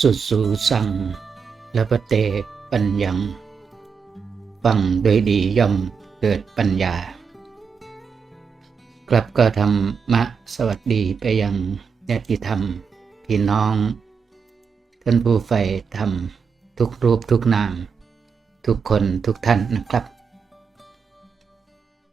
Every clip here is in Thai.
สุดสูสังและปะเตปัญญัง ฟังโดยดีย่อมเกิดปัญญา กลับก็ทำมะสวัสดีไปยังญาติธรรม พี่น้อง ท่านผู้ใฝ่ธรรม ทุกรูปทุกนาม ทุกคนทุกท่านนะครับ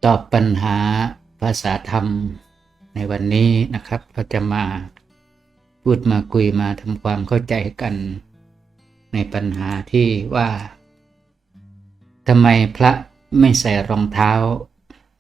ตอบปัญหาภาษาธรรมในวันนี้นะครับเราจะมา พูดมาคุยมาทำความเข้าใจกันในปัญหาที่ว่าทำไมพระไม่ใส่รองเท้า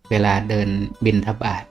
เวลาเดินบินทบาท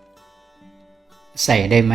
ใส่ได้ไหม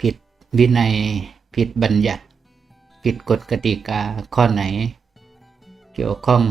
ผิดวินัย ผิดบัญญัติ ผิดกฎกติกาข้อไหน เกี่ยวข้อง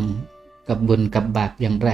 กับบุญกับบาปอย่างไร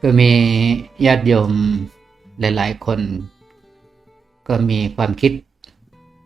ก็มีญาติโยมหลาย ๆ คน ก็มีความคิด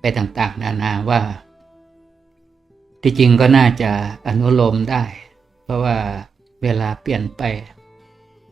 ไปต่างๆ นานาว่า ที่จริงก็น่าจะอนุโลมได้ เพราะว่าเวลาเปลี่ยนไป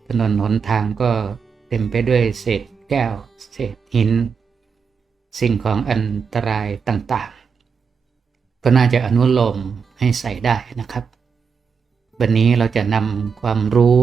ถนนหนทางก็เต็มไปด้วยเศษแก้ว เศษหิน สิ่งของอันตรายต่างๆ ก็น่าจะอนุโลมให้ใส่ได้นะครับ วันนี้เราจะนำความรู้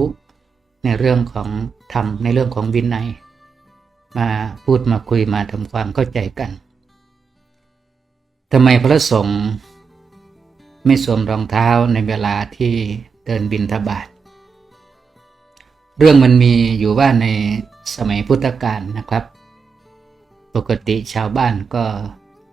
ในเรื่องของธรรมในเรื่องของวินัย มาพูดมาคุยมาทำความเข้าใจกันทำไมพระสงฆ์ไม่สวมรองเท้าในเวลาที่เดินบินทบาทเรื่องมันมีอยู่ว่าในสมัยพุทธกาลนะครับ ปกติชาวบ้านก็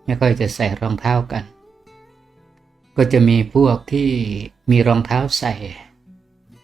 ไม่ค่อยจะใส่รองเท้ากัน ก็จะมีพวกที่มีรองเท้าใส่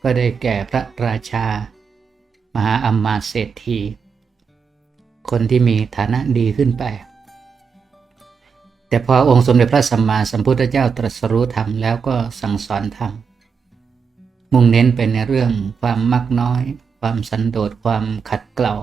ก็ได้แก่พระราชา มหาอัมมาเศรษฐี คนที่มีฐานะดีขึ้นไป แต่พอองค์สมเด็จพระสัมมาสัมพุทธเจ้าตรัสรู้ธรรมแล้วก็สั่งสอนธรรมมุ่งเน้นไปในเรื่องความมักน้อย ความสันโดษความขัดเกลา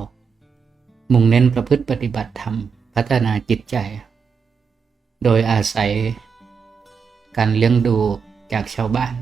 มุ่งเน้นประพฤติปฏิบัติธรรม พัฒนาจิตใจ โดยอาศัยการเลี้ยงดูจากชาวบ้าน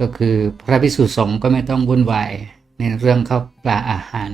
ก็คือพระภิกษุสงฆ์ก็ไม่ต้องวุ่นวายในเรื่องข้าวปลาอาหาร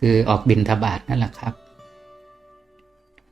คือออกบินทบาทนั่นแหละครับ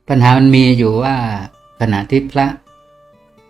ปัญหามันมีอยู่ว่าขณะที่พระ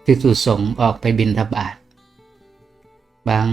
ภิกษุสงฆ์ออกไปบินทบาทบาง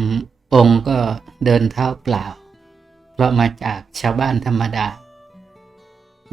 องค์ก็เดินเท้าเปล่า เพราะมาจากชาวบ้านธรรมดา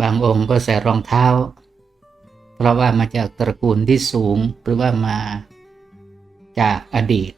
บางองค์ก็ใส่รองเท้า เพราะว่ามาจากตระกูลที่สูงหรือว่ามาจากอดีต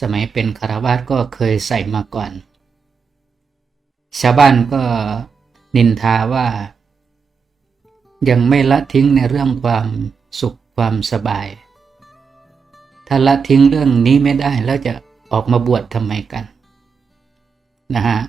สมัยเป็นคารวาสก็เคยใส่มาก่อน ชาวบ้านก็นินทาว่า ยังไม่ละทิ้งในเรื่องความสุขความสบาย ถ้าละทิ้งเรื่องนี้ไม่ได้แล้วจะออกมาบวชทำไมกันนะฮะ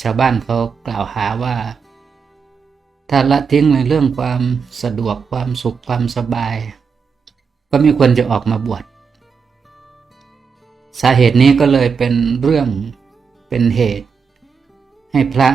ชาวบ้านเขากล่าวหาว่า ถ้าละทิ้งในเรื่องความสะดวกความสุขความสบาย ก็ไม่ควรจะออกมาบวชสาเหตุนี้ก็เลยเป็นเรื่องเป็นเหตุ ให้พระ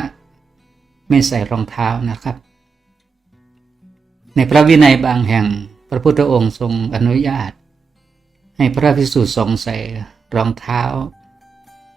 ไม่ใส่รองเท้านะครับ ในพระวินัยบางแห่งพระพุทธองค์ทรงอนุญาต ให้พระภิกษุสงฆ์ใส่รองเท้า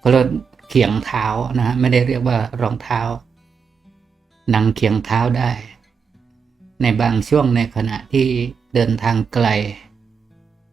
ก็เรียกเขียงเท้านะฮะไม่ได้เรียกว่ารองเท้านังเขียงเท้าได้ ในบางช่วงในขณะที่เดินทางไกล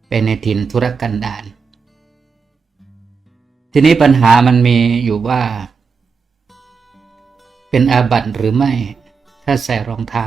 ไปในถิ่นธุรกันดารทีนี้ปัญหามันมีอยู่ว่า เป็นอาบัติหรือไม่ ถ้าใส่รองเท้า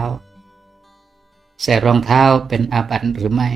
ใส่รองเท้าเป็นอาบัติหรือไม่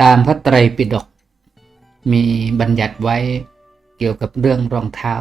ตามพระไตรปิฎกมีบัญญัติไว้เกี่ยวกับเรื่องรองเท้า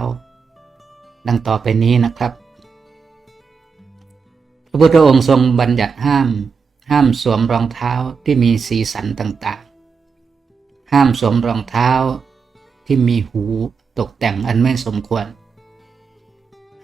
ดังต่อไปนี้นะครับพระพุทธองค์ทรงบัญญัติห้าม ห้ามสวมรองเท้าที่มีสีสันต่างๆ ห้ามสวมรองเท้าที่มีหูตกแต่งอันไม่สมควร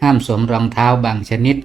ห้ามสวมรองเท้าบางชนิด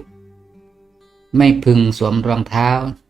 ไม่พึงสวมรองเท้า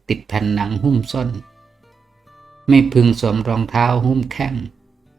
ติดแผ่นหนังหุ้มส้น ไม่พึงสวมรองเท้าหุ้มแข้ง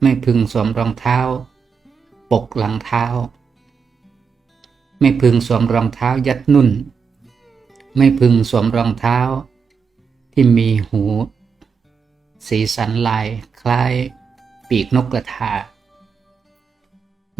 ไม่พึงสวมรองเท้า ปกหลังเท้า ไม่พึงสวมรองเท้ายัดนุ่น ไม่พึงสวมรองเท้า ที่มีหู สีสันลายคล้ายปีกนกกระทา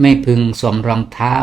ไม่พึงสวมรองเท้า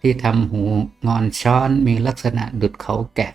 ที่ทำหูงอนช้อนมีลักษณะดุดเขาแกะ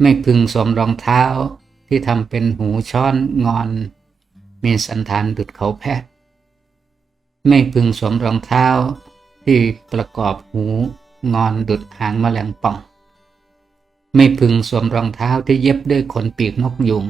ไม่พึงสวมรองเท้าที่ทำเป็นหูช้อนงอน มีสันฐานดุดเขาแพะไม่พึงสวมรองเท้าที่ประกอบหูงอนดุดหางแมลงป่อง ไม่พึงสวมรองเท้าที่เย็บด้วยขนปีกนกยุง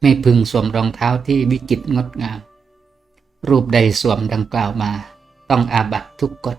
ไม่พึงสวมรองเท้าที่วิจิตรงดงาม รูปใดสวมดังกล่าวมา ต้องอาบัตทุกกฎ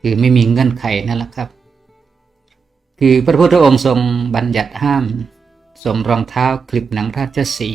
คือไม่มีเงื่อนไขนั่นแหละครับ คือพระพุทธองค์ทรงบัญญัติห้าม สวมรองเท้าคลิปหนังราชสี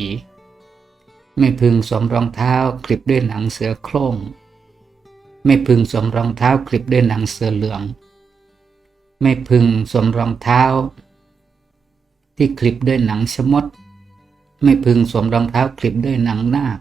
ไม่พึงสวมรองเท้าคลิปด้วยหนังเสือโคร่ง ไม่พึงสวมรองเท้าคลิปด้วยหนังเสือเหลือง ไม่พึงสวมรองเท้า ที่คลิปด้วยหนังชมด ไม่พึงสวมรองเท้าคลิปด้วยหนังนาค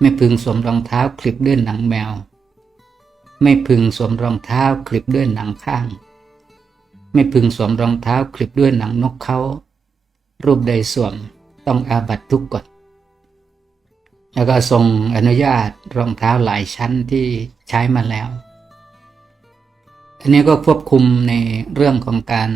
ไม่พึงสวมรองเท้าคลิปด้วยหนังแมว ไม่พึงสวมรองเท้าคลิปด้วยหนังข้าง ไม่พึงสวมรองเท้าคลิปด้วยหนังนกเขา รูปใดสวมต้องอาบัตทุกกฎแล้วก็ทรงอนุญาตรองเท้าหลายชั้นที่ใช้มาแล้ว อันนี้ก็ควบคุมในเรื่องของการ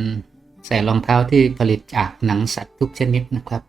ใส่รองเท้าที่ผลิตจากหนังสัตว์ทุกชนิดนะครับ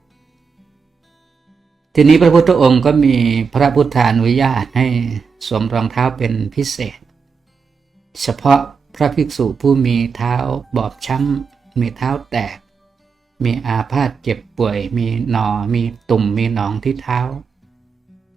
ทีนี้พระพุทธองค์ก็มีพระพุทธานุญาตให้สวมรองเท้าเป็นพิเศษ เฉพาะพระภิกษุผู้มีเท้าบอบช้ำมีเท้าแตก มีอาพาธเจ็บป่วย มีหนอมีตุ่มมีหนองที่เท้า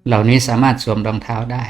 เหล่านี้สามารถสวมรองเท้าได้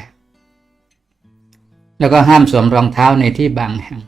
แล้วก็ห้ามสวมรองเท้าในที่บางแห่ง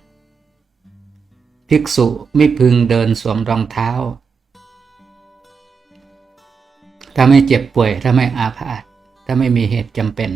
ภิกษุไม่พึงเดินสวมรองเท้า ถ้าไม่เจ็บป่วยถ้าไม่อาพาธถ้าไม่มีเหตุจำเป็น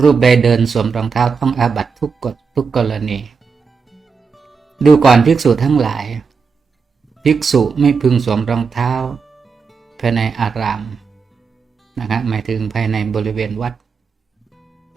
รูปใดเดินสวมรองเท้าต้องอาบัตทุกกฎทุกกรณี ดูก่อนภิกษุทั้งหลาย ภิกษุไม่พึงสวมรองเท้า ภายในอารามนะครับหมายถึงภายในบริเวณวัด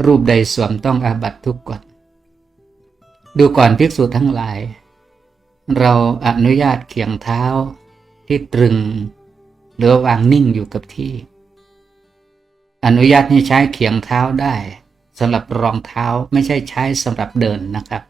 รูปใดสวมต้องอาบัตทุกกฎดูก่อนภิกษุทั้งหลาย เราอนุญาตเขียงเท้าที่ตรึงหรือวางนิ่งอยู่กับที่ อนุญาตให้ใช้เขียงเท้าได้ สำหรับรองเท้าไม่ใช่ใช้สำหรับเดินนะครับ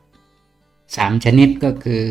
สามชนิดก็คือ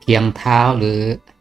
เขียงเท้าหรือ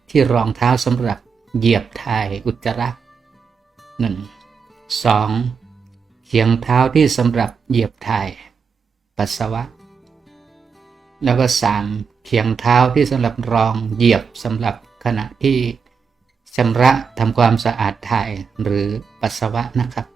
ที่รองเท้าสำหรับเหยียบถ่ายอุจจาระหนึ่งสองเขียงเท้าที่สำหรับเหยียบถ่ายปัสสาวะ แล้วก็สามเขียงเท้าที่สำหรับรองเหยียบสำหรับขณะที่ชำระทำความสะอาดถ่ายหรือปัสสาวะนะครับ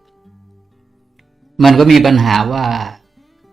มันก็มีปัญหาว่า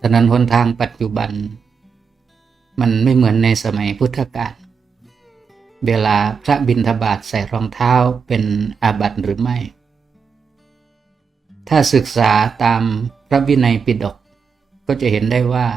ถนนหนทางปัจจุบัน มันไม่เหมือนในสมัยพุทธกาลเวลาพระบิณฑบาตใส่รองเท้าเป็นอาบัติหรือไม่ ถ้าศึกษาตามพระวินัยปิฎกก็จะเห็นได้ว่า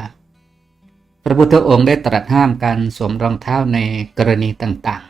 พระพุทธองค์ได้ตรัสห้ามการสวมรองเท้าในกรณีต่าง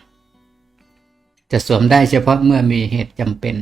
ๆ จะสวมได้เฉพาะเมื่อมีเหตุจำเป็น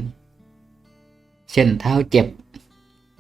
เช่นเท้าเจ็บ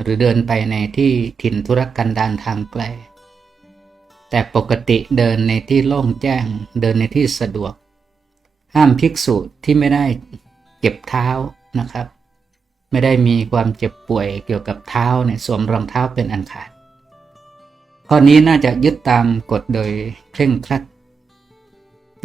หรือเดินไปในที่ถิ่นธุรกันดารทางไกล แต่ปกติเดินในที่โล่งแจ้ง เดินในที่สะดวก ห้ามภิกษุที่ไม่ได้เก็บเท้านะครับ ไม่ได้มีความเจ็บป่วยเกี่ยวกับเท้าเนี่ยสวมรองเท้าเป็นอันขาด ข้อนี้น่าจะยึดตามกฎโดยเคร่งครัด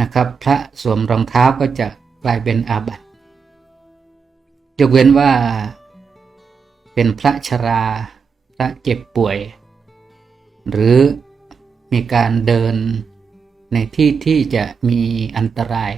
นะครับ พระสวมรองเท้าก็จะกลายเป็นอาบัติยกเว้นว่า เป็นพระชรา พระเจ็บป่วย หรือมีการเดินในที่ที่จะมีอันตราย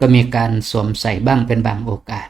ก็มีการสวมใส่บ้างเป็นบางโอกาส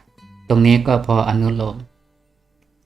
ตรงนี้ก็พออนุโลม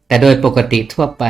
แต่โดยปกติทั่วไป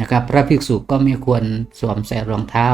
นะครับพระภิกษุก็ไม่ควรสวมใส่รองเท้า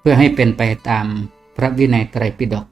เพื่อให้เป็นไปตามพระวินัยไตรปิฎก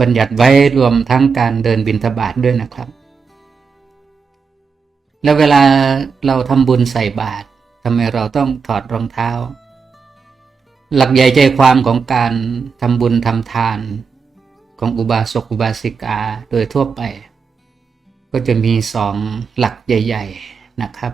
บัญญัติไว้รวมทั้งการเดินบิณฑบาตด้วยนะครับ แล้วเวลาเราทำบุญใส่บาตรทำไมเราต้องถอดรองเท้า หลักใหญ่ใจความของการทำบุญทำทานของอุบาสกอุบาสิกาโดยทั่วไป ก็จะมีสองหลักใหญ่ ๆนะครับ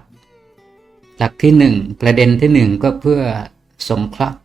หลักที่หนึ่งประเด็นที่หนึ่งก็เพื่อสงเคราะห์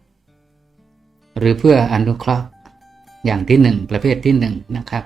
หรือเพื่ออนุเคราะห์อย่างที่หนึ่งประเภทที่หนึ่งนะครับ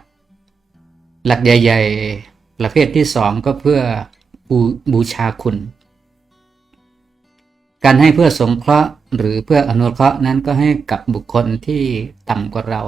หลักใหญ่ ๆ ประเภทที่สองก็เพื่อ บูชาคุณ การให้เพื่อสงเคราะห์หรือเพื่ออนุเคราะห์นั้นก็ให้กับบุคคลที่ต่ำกว่าเรา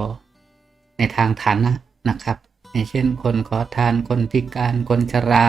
ในทางฐานะนะครับอย่างเช่น คนขอทานคนพิการคนชรา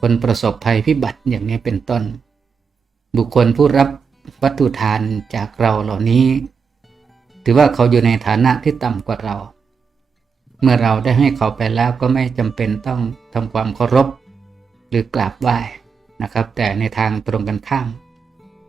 คนประสบภัยพิบัติอย่างนี้เป็นต้น บุคคลผู้รับวัตถุทานจากเราเหล่านี้ ถือว่าเขาอยู่ในฐานะที่ต่ำกว่าเรา เมื่อเราได้ให้เขาไปแล้วก็ไม่จำเป็นต้องทำความเคารพ หรือกราบไหว้นะครับ แต่ในทางตรงกันข้าม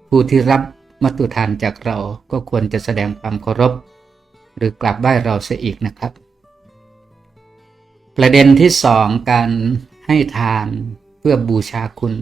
ผู้ที่รับวัตถุทานจากเราก็ควรจะแสดงความเคารพ หรือกราบไหว้เราเสียอีกนะครับ ประเด็นที่สองการให้ทานเพื่อบูชาคุณ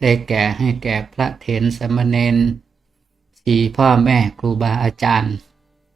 ได้แก่ให้แก่พระเถรสามเณรชีพ่อแม่ครูบาอาจารย์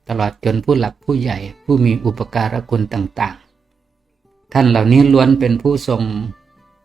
ตลอดจนผู้หลักผู้ใหญ่ผู้มีอุปการะคุณต่างๆ ท่านเหล่านี้ล้วนเป็นผู้ทรง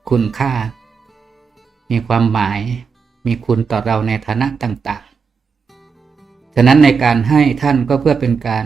คุณค่า มีความหมาย มีคุณต่อเราในฐานะต่างๆ ฉะนั้นในการให้ท่านก็เพื่อเป็นการ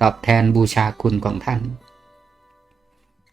ตอบแทนบูชาคุณของท่าน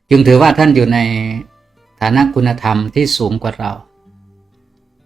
จึงถือว่าท่านอยู่ในฐานะคุณธรรมที่สูงกว่าเรา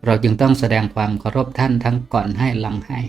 เราจึงต้องแสดงความเคารพท่านทั้งก่อนให้หลังให้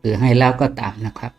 หรือให้แล้วก็ตามนะครับ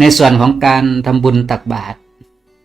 ในส่วนของการทำบุญตักบาตร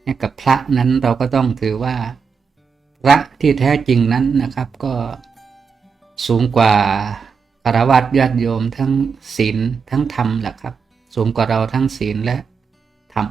ให้กับพระนั้นเราก็ต้องถือว่า พระที่แท้จริงนั้นนะครับ ก็สูงกว่าคารวะญาติโยมทั้งศีลทั้งธรรมแหละครับ สูงกว่าเราทั้งศีลและธรรม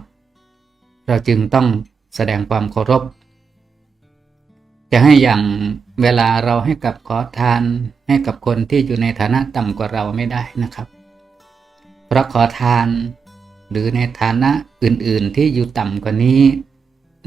เราจึงต้องแสดงความเคารพ จะให้อย่างเวลาเราให้กับขอทานให้กับคนที่อยู่ในฐานะต่ำกว่าเราไม่ได้นะครับ เพราะขอทานหรือในฐานะอื่นๆที่อยู่ต่ำกว่านี้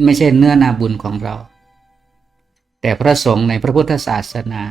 ไม่ใช่เนื้อนาบุญของเรา แต่พระสงฆ์ในพระพุทธศาสนา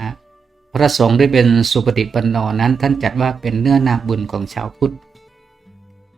พระสงฆ์ได้เป็นสุปฏิปันโนนั้นท่านจัดว่าเป็นเนื้อนาบุญของชาวพุทธ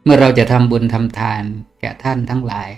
เมื่อเราจะทำบุญทำทานแก่ท่านทั้งหลาย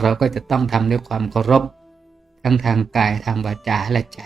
เราก็จะต้องทำด้วยความเคารพทั้งทางกายทางวาจาและใจ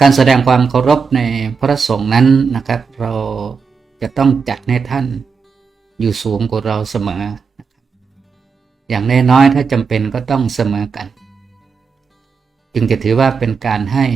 การแสดงความเคารพในพระสงฆ์นั้นนะครับ เราจะต้องจัดให้ท่านอยู่สูงกว่าเราเสมอ อย่างน้อยๆถ้าจำเป็นก็ต้องเสมอกัน จึงจะถือว่าเป็นการให้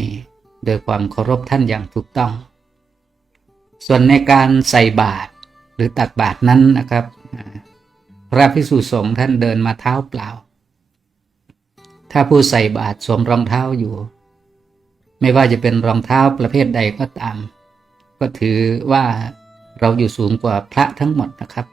โดยความเคารพท่านอย่างถูกต้อง ส่วนในการใส่บาตรหรือตักบาตรนั้นนะครับพระพิสุสงฆ์ท่านเดินมาเท้าเปล่า ถ้าผู้ใส่บาตรสวมรองเท้าอยู่ ไม่ว่าจะเป็นรองเท้าประเภทใดก็ตาม ก็ถือว่าเราอยู่สูงกว่าพระทั้งหมดนะครับ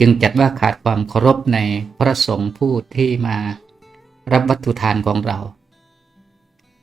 จึงจัดว่าขาดความเคารพในพระสงฆ์ผู้ที่มารับวัตถุทานของเรา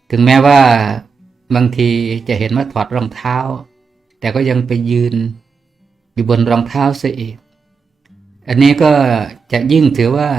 ถึงแม้ว่าบางทีจะเห็นว่าถอดรองเท้า แต่ก็ยังไปยืนอยู่บนรองเท้าเสียอีก อันนี้ก็จะยิ่งถือว่า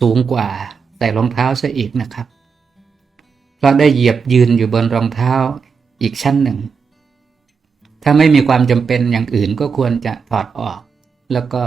สูงกว่าใส่รองเท้าเสียอีกนะครับ เพราะได้เหยียบยืนอยู่บนรองเท้าอีกชั้นหนึ่ง ถ้าไม่มีความจำเป็นอย่างอื่นก็ควรจะถอดออก แล้วก็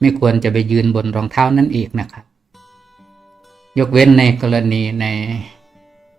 ไม่ควรจะไปยืนบนรองเท้านั้นอีกนะครับ ยกเว้นในกรณีใน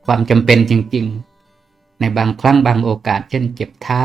ความจำเป็นจริง ๆ ในบางครั้งบางโอกาส เช่นเจ็บเท้า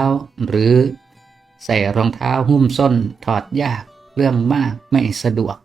หรือใส่รองเท้าหุ้มส้นถอดยากเรื่องมากไม่สะดวก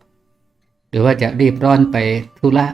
หรือว่าจะรีบร้อนไปธุระ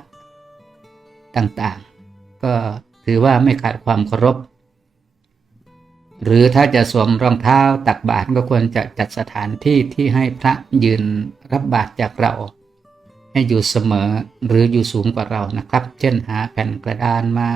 ต่างๆ ก็ถือว่าไม่ขาดความเคารพ หรือถ้าจะสวมรองเท้าตักบาตรก็ควรจะจัดสถานที่ที่ให้พระยืนรับบาตรจากเรา ให้อยู่เสมอหรืออยู่สูงกว่าเรานะครับ เช่นหาแผ่นกระดานมา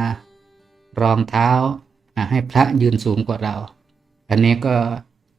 รองเท้าให้พระยืนสูงกว่าเรา อันนี้ก็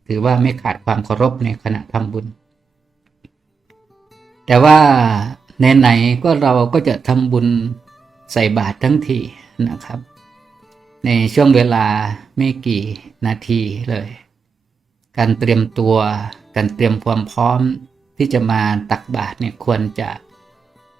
ถือว่าไม่ขาดความเคารพในขณะทำบุญ แต่ว่าในไหนก็เราก็จะทำบุญใส่บาตรทั้งทีนะครับ ในช่วงเวลาไม่กี่นาทีเลย การเตรียมตัว การเตรียมความพร้อมที่จะมาตักบาตรเนี่ยควรจะ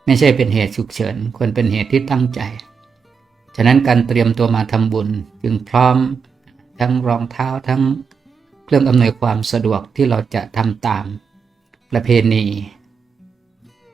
ไม่ใช่เป็นเหตุฉุกเฉินควรเป็นเหตุที่ตั้งใจ ฉะนั้นการเตรียมตัวมาทำบุญจึงพร้อมทั้งรองเท้าทั้งเครื่องอำนวยความสะดวกที่เราจะทำตามประเพณี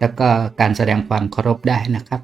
แล้วก็การแสดงความเคารพได้นะครับ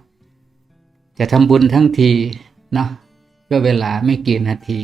จะทำบุญทั้งทีเนาะก็เวลาไม่กี่นาที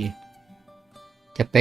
จะไป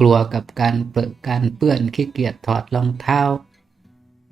กลัวกับการเปิดการเปื้อนขี้เกียจถอดรองเท้า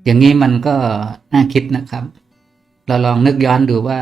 อย่างนี้มันก็น่าคิดนะครับ เราลองนึกย้อนดูว่า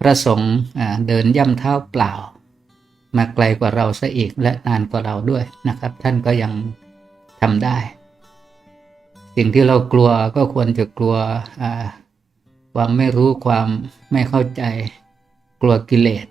พระสงฆ์เดินย่ำเท้าเปล่า มาไกลกว่าเราซะอีกและนานกว่าเราด้วยนะครับ ท่านก็ยังทำได้ สิ่งที่เรากลัวก็ควรจะกลัวความไม่รู้ความไม่เข้าใจ กลัวกิเลส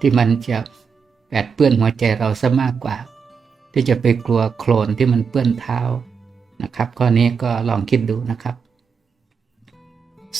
ที่มันจะแปดเปื้อนหัวใจเราซะมากกว่า ที่จะไปกลัวโคลนที่มันเปื้อนเท้า นะครับข้อนี้ก็ลองคิดดูนะครับ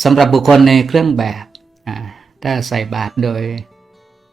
สำหรับบุคคลในเครื่องแบบถ้าใส่บาตรโดย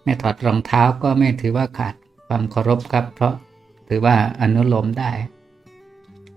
ไม่ถอดรองเท้าก็ไม่ถือว่าขาดความเคารพครับ เพราะถือว่าอนุโลมได้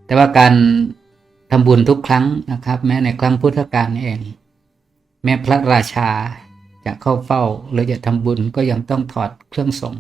แต่ว่าการทำบุญทุกครั้งนะครับ แม้ในครั้งพุทธกาลเอง แม้พระราชาจะเข้าเฝ้าหรือจะทำบุญก็ยังต้องถอดเครื่องทรง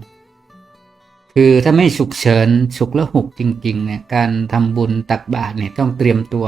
คือถ้าไม่ฉุกเฉินฉุกละหุกจริงๆเนี่ยการทำบุญตักบาตรเนี่ยต้องเตรียมตัว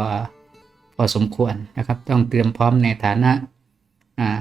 พอสมควรนะครับ ต้องเตรียมพร้อมในฐานะ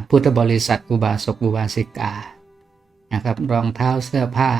พุทธบริษัทอุบาสกอุบาสิกานะครับรองเท้าเสื้อผ้า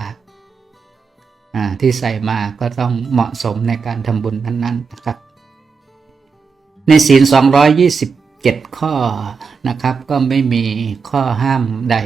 อ่าที่ใส่มาก็ต้องเหมาะสมในการทำบุญนั้นๆนะครับ ในศีล 227 ข้อนะครับ ก็ไม่มีข้อห้ามใด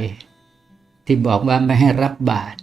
ที่บอกว่าไม่ให้รับบาตร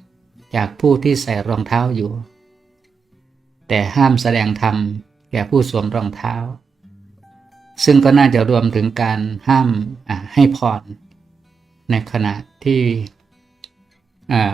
จากผู้ที่ใส่รองเท้าอยู่ แต่ห้ามแสดงธรรมแก่ผู้สวมรองเท้า ซึ่งก็น่าจะรวมถึงการห้ามให้พรในขณะที่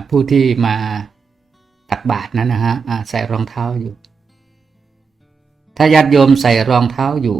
ผู้ที่มาตักบาตรนั้นนะฮะใส่รองเท้าอยู่ ถ้าญาติโยมใส่รองเท้าอยู่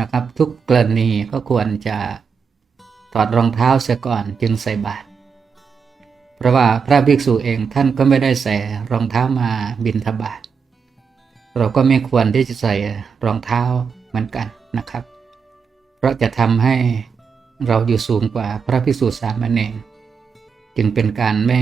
นะครับ ทุกกรณีก็ควรจะถอดรองเท้าเสียก่อนจึงใส่บาตร เพราะว่าพระภิกษุเองท่านก็ไม่ได้ใส่รองเท้ามาบิณฑบาตเราก็ไม่ควรที่จะใส่รองเท้าเหมือนกันนะครับ เพราะจะทำให้เราอยู่สูงกว่าพระภิกษุสามเณรจึงเป็นการไม่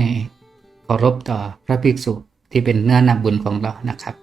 เคารพต่อพระภิกษุที่เป็นเนื้อนาบุญของเรานะครับ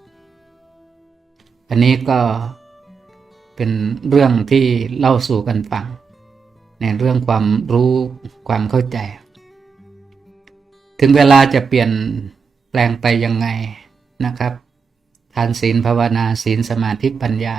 อันนี้ก็เป็นเรื่องที่เล่าสู่กันฟัง ในเรื่องความรู้ความเข้าใจ ถึงเวลาจะเปลี่ยนแปลงไปยังไงนะครับ ทานศีลภาวนาศีลสมาธิปัญญา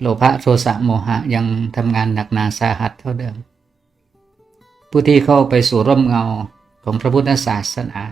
โลภะโทสะโมหะยังทำงานหนักหนาสาหัสเท่าเดิม ผู้ที่เข้าไปสู่ร่มเงาของพระพุทธศาสนา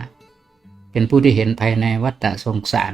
เป็นผู้ที่เห็นภายในวัฏสงสาร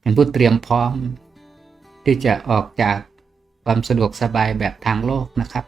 เป็นผู้เตรียมพร้อม ที่จะออกจากความสะดวกสบายแบบทางโลกนะครับ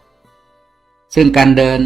ซึ่งการเดิน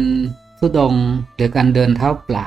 ทุดงหรือการเดินเท้าเปล่า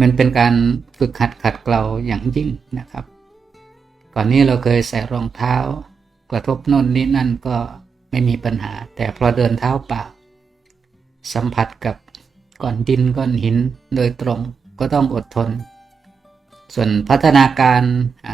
มันเป็นการฝึกหัดขัดเกลาอย่างยิ่งนะครับ ก่อนนี้เราเคยใส่รองเท้ากระทบน่นนี่นั่นก็ไม่มีปัญหา แต่พอเดินเท้าเปล่า สัมผัสกับก้อนดินก้อนหินโดยตรงก็ต้องอดทน ส่วนพัฒนาการอ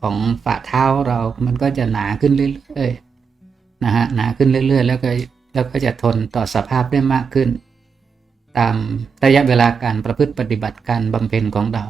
ของฝ่าเท้าเรามันก็จะหนาขึ้นเรื่อยๆนะฮะหนาขึ้นเรื่อยๆ แล้วก็ แล้วก็จะทนต่อสภาพได้มากขึ้น ตามระยะเวลาการประพฤติปฏิบัติการบำเพ็ญของเรา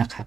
นะครับ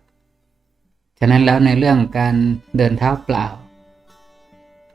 ฉะนั้นแล้วในเรื่องการเดินเท้าเปล่า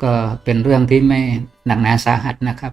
ก็เป็นเรื่องที่ไม่หนักหนาสาหัสนะครับ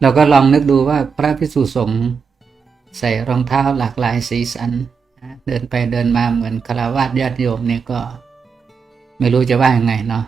เราก็ลองนึกดูว่าพระพิสุสงฆ์ใส่รองเท้าหลากหลายสีสัน เดินไปเดินมาเหมือนคารวะญาติโยมเนี่ยก็ ไม่รู้จะว่ายังไงเนาะ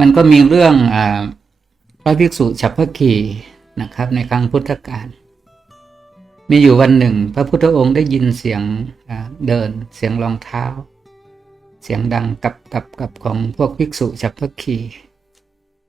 มันก็มีเรื่องอา ระภิกษุฉัพพคีนะครับ ในครั้งพุทธกาลมีอยู่วันหนึ่ง พระพุทธองค์ได้ยินเสียงเดินเสียงรองเท้า เสียงดังกับกับกับของพวกภิกษุฉัพพคี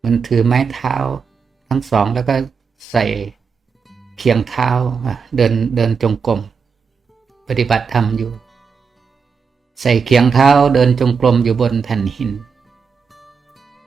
มันถือไม้เท้าทั้งสองแล้วก็ใส่เคียงเท้าเดินเดินจงกรมปฏิบัติธรรมอยู่ ใส่เคียงเท้าเดินจงกรมอยู่บนแผ่นหิน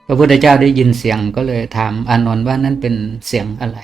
พระพุทธเจ้าได้ยินเสียงก็เลยถามอานนท์ว่านั่นเป็นเสียงอะไร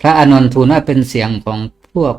พระอานนท์ทูลว่าเป็นเสียงของพวก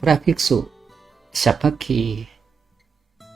พระภิกษุสัพพคี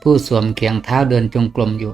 ผู้สวมเคียงเท้าเดินจงกรมอยู่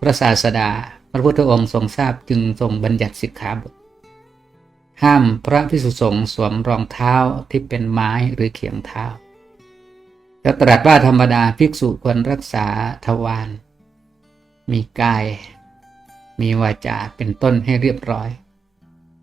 พระศาสดา พระพุทธองค์ทรงทราบจึงทรงบัญญัติสิกขาบทห้ามพระภิกษุสงฆ์สวมรองเท้าที่เป็นไม้หรือเขียงเท้าแล้วตรัสว่าธรรมดาภิกษุควรรักษาทวาร มีกาย มีวาจาเป็นต้นให้เรียบร้อย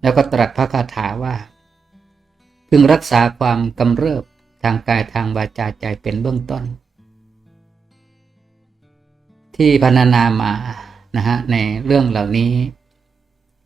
แล้วก็ตรัสพระคาถาว่า พึงรักษาความกำเริบทางกายทางวาจาใจเป็นเบื้องต้น ที่พรรณนามานะฮะในเรื่องเหล่านี้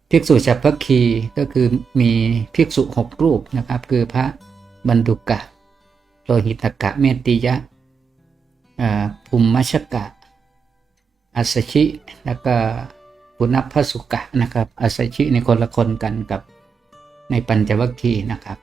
ภิกษุฉัพพคีก็คือมีภิกษุหกรูปนะครับ คือพระบรรดุกะโลหิตกะเมติยะอ่าภูมิมชกะ อัสชิแล้วก็ปุณพสุกะนะครับอัสสชิในคนละคนกันกับในปัญจวัคคีย์นะครับ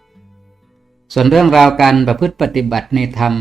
ส่วนเรื่องราวการประพฤติปฏิบัติในธรรม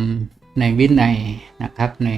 ในวินัยนะครับใน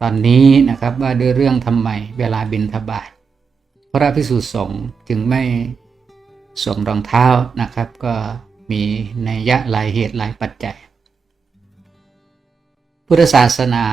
ตอนนี้นะครับว่าด้วยเรื่องทำไมเวลาบินทบาทพระพิสุสงฆ์จึงไม่สวมรองเท้านะครับ ก็มีนัยยะหลายเหตุหลายปัจจัย พุทธศาสนา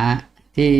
ที่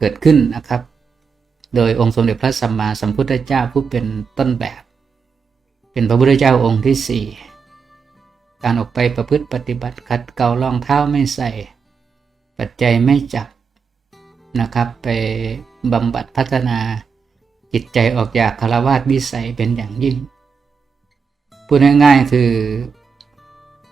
เกิดขึ้นนะครับ โดยองค์สมเด็จพระสัมมาสัมพุทธเจ้าผู้เป็นต้นแบบ เป็นพระพุทธเจ้าองค์ที่สี่การออกไปประพฤติปฏิบัติขัดเกลารองเท้าไม่ใส่ ปัจจัยไม่จับนะครับ ไปบำบัดพัฒนาจิตใจออกจากคารวาสวิสัยเป็นอย่างยิ่งพูดง่ายๆคือ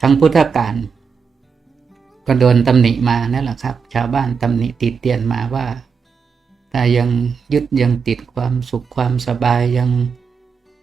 ทั้งพุทธการ ก็โดนตำหนิมานั่นแหละครับ ชาวบ้านตำหนิติดเตียนมาว่า ถ้ายังยึดยังติดความสุขความสบายยัง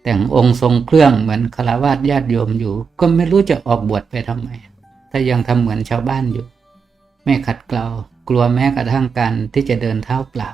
แต่งองค์ทรงเครื่องเหมือนคารวาสญาติโยมอยู่ ก็ไม่รู้จะออกบวชไปทำไม ถ้ายังทำเหมือนชาวบ้านอยู่ ไม่ขัดเกลากลัวแม้กระทั่งการที่จะเดินเท้าเปล่า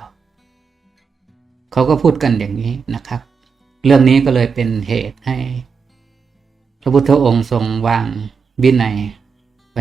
เขาก็พูดกันอย่างนี้นะครับ เรื่องนี้ก็เลยเป็นเหตุให้ พระพุทธองค์ทรงวางวินัย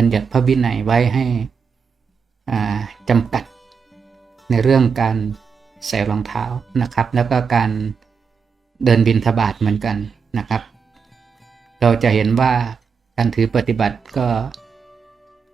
บัญญัติพระวินัยไว้ให้จำกัดในเรื่องการใส่รองเท้านะครับ แล้วก็การเดินบินทบาทเหมือนกันนะครับ เราจะเห็นว่าการถือปฏิบัติก็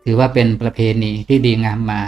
ถือว่าเป็นประเพณีที่ดีงามมา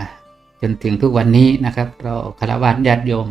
จนถึงทุกวันนี้นะครับ เราคารวะญาติโยม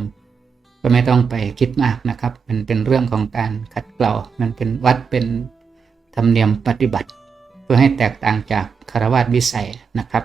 ก็ไม่ต้องไปคิดมากนะครับ มันเป็นเรื่องของการขัดเกลามันเป็นวัดเป็นธรรมเนียมปฏิบัติ พื่อให้แตกต่างจากคารวาสวิสัยนะครับ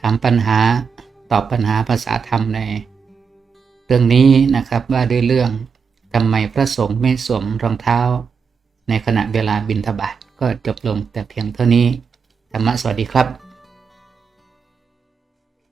ถามปัญหาตอบปัญหาภาษาธรรมใน เรื่องนี้นะครับว่าด้วยเรื่องทำไมพระสงฆ์ไม่สวมรองเท้า ในขณะเวลาบินทบาทก็จบลงแต่เพียงเท่านี้ ธรรมะสวัสดีครับ